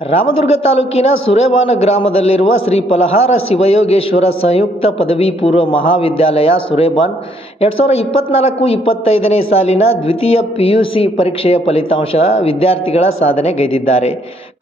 ರಾಮದುರ್ಗ ತಾಲೂಕಿನ ಸುರೇವಾನ ಗ್ರಾಮದಲ್ಲಿರುವ ಶ್ರೀ ಫಲಹಾರ ಶಿವಯೋಗೇಶ್ವರ ಸಂಯುಕ್ತ ಪದವಿ ಪೂರ್ವ ಮಹಾವಿದ್ಯಾಲಯ ಸುರೇಬಾನ್ ಎರಡು ಸಾವಿರದ ಇಪ್ಪತ್ನಾಲ್ಕು ಇಪ್ಪತ್ತೈದನೇ ಸಾಲಿನ ದ್ವಿತೀಯ ಪಿ ಯು ಸಿ ಪರೀಕ್ಷೆಯ ಫಲಿತಾಂಶ ವಿದ್ಯಾರ್ಥಿಗಳ ಸಾಧನೆಗೈದಿದ್ದಾರೆ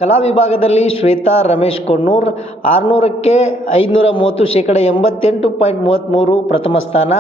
ಕಲಾ ವಿಭಾಗದಲ್ಲಿ ಶ್ವೇತಾ ರಮೇಶ್ ಕೊಣ್ಣೂರ್ ಆರುನೂರಕ್ಕೆ ಐದುನೂರ ಮೂವತ್ತು ಶೇಕಡ ಎಂಬತ್ತೆಂಟು ಪಾಯಿಂಟ್ ಮೂವತ್ತ್ಮೂರು ಪ್ರಥಮ ಸ್ಥಾನ,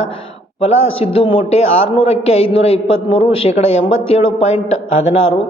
ಫಲ ಸಿದ್ದು ಮೋಟೆ ಆರುನೂರಕ್ಕೆ ಐದುನೂರ ಇಪ್ಪತ್ತ್ಮೂರು ಶೇಕಡ ಎಂಬತ್ತೇಳು ಪಾಯಿಂಟ್ ಹದಿನಾರು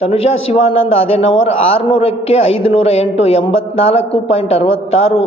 ತನುಜಾ ಶಿವಾನಂದ್ ಆದೇನವರ್ ಆರುನೂರಕ್ಕೆ ಐದುನೂರ ಎಂಟು ಎಂಬತ್ನಾಲ್ಕು ಪಾಯಿಂಟ್ ಅರವತ್ತಾರು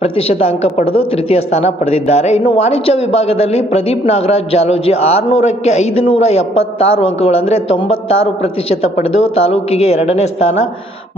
ಪ್ರತಿಶತ ಅಂಕ ಪಡೆದು ತೃತೀಯ ಸ್ಥಾನ ಪಡೆದಿದ್ದಾರೆ. ಇನ್ನು ವಾಣಿಜ್ಯ ವಿಭಾಗದಲ್ಲಿ ಪ್ರದೀಪ್ ನಾಗರಾಜ್ ಜಾಲೋಜಿ ಆರುನೂರಕ್ಕೆ ಐದುನೂರ ಎಪ್ಪತ್ತಾರು ಅಂಕಗಳು ಅಂದರೆ ತೊಂಬತ್ತಾರು ಪ್ರತಿಶತ ಪಡೆದು ತಾಲೂಕಿಗೆ ಎರಡನೇ ಸ್ಥಾನ.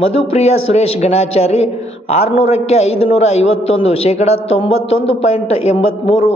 ಮಧುಪ್ರಿಯ ಸುರೇಶ್ ಗಣಾಚಾರಿ ಆರುನೂರಕ್ಕೆ ಐದುನೂರ ಐವತ್ತೊಂದು ಶೇಕಡ ತೊಂಬತ್ತೊಂದು ಪಾಯಿಂಟ್ ಎಂಬತ್ತ್ಮೂರು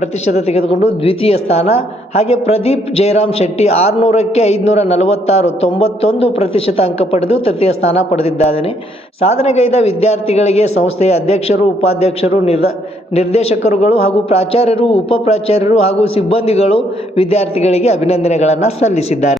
ಪ್ರತಿಶತ ತೆಗೆದುಕೊಂಡು ದ್ವಿತೀಯ ಸ್ಥಾನ. ಹಾಗೆ ಪ್ರದೀಪ್ ಜಯರಾಮ್ ಶೆಟ್ಟಿ ಆರುನೂರಕ್ಕೆ ಐದುನೂರ ನಲವತ್ತಾರು, ತೊಂಬತ್ತೊಂದು ಪ್ರತಿಶತ ಅಂಕ ಪಡೆದು ತೃತೀಯ ಸ್ಥಾನ ಪಡೆದಿದ್ದಾನೆ. ಸಾಧನೆಗೈದ ವಿದ್ಯಾರ್ಥಿಗಳಿಗೆ ಸಂಸ್ಥೆಯ ಅಧ್ಯಕ್ಷರು, ಉಪಾಧ್ಯಕ್ಷರು, ನಿರ್ದ, ನಿರ್ದೇಶಕರುಗಳು ಹಾಗೂ ಪ್ರಾಚಾರ್ಯರು ಉಪ ಪ್ರಾಚಾರ್ಯರು ಹಾಗೂ ಸಿಬ್ಬಂದಿಗಳು ವಿದ್ಯಾರ್ಥಿಗಳಿಗೆ ಅಭಿನಂದನೆಗಳನ್ನು ಸಲ್ಲಿಸಿದ್ದಾರೆ.